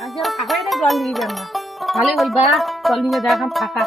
জল দিয়ে যান নিয়ে যা এখন ফাঁকা।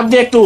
আপনি একটু।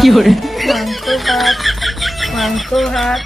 কি করে? মাংস ভাত মাংস ভাত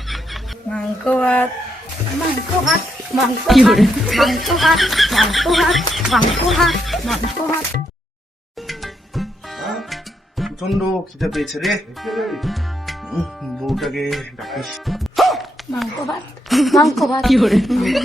মাংস ভাত। মাংস ভাত মাংস কি করে? মাংস ভাত মাংস ভাত মাংস ভাত মাংস ভাত প্রচণ্ড খিদে পেয়েছে রে। বউটাকে ডাকিস। মাংস ভাত মাংস ভাত কি করে?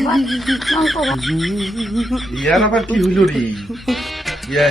মাংস ভাত ইয়ার আবার কি হইল রে। ইয়া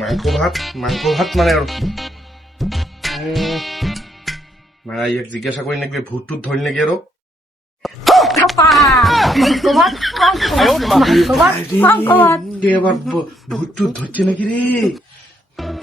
মাংস ভাত। মাংস ভাত মানে আর কি? না ইয়াক জিজ্ঞাসা করি নাকি ভূত টুত ধরি নাকি আবার ভূত টুত ধরছে নাকি রে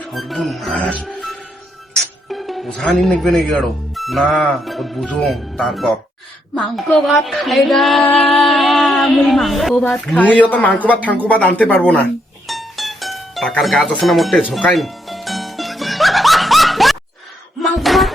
সর্বনাশ নাকবে নাকি আরও না ও বুঝো তারপর মাংস ভাত। খাই না মুই মাংস ভাত খাই মুই অত মাংস ভাত ভাত আনতে পারব না টাকার গাছ আছে না মোটে ঝোকাইন মাংস ভাত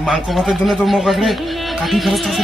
মাংস ভাতের জন্য তো মোক একরে কাটি খরচ আছে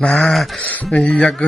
না ইয়াক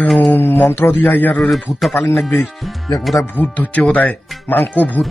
মন্ত্র দিয়া ইয়ার ভূতটা পালন লাগবে। ইয়াক বোধহয় ভূত ধরছে বোধহয়। মাংস ভূত।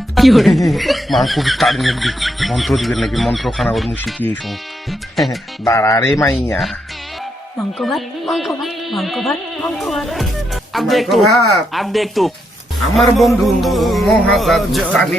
মাংস ভূত তাড়ি লাগবে। মন্ত্র দিবেন নাকি? মন্ত্র খানা ওর শিখি এই সময় দাঁড়া রে মাইয়া। মাংস ভাত মাংস ভাত মাংস ভাত মাংস ভাত। আপনি একটু আপনি একটু আমার বন্ধু মহাজাত জানি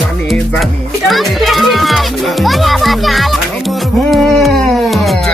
জানি জানি। জানে জানে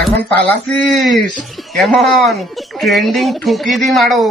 এখন পালাসিস কেমন? ট্রেন্ডিং ঠুকি দি মারো।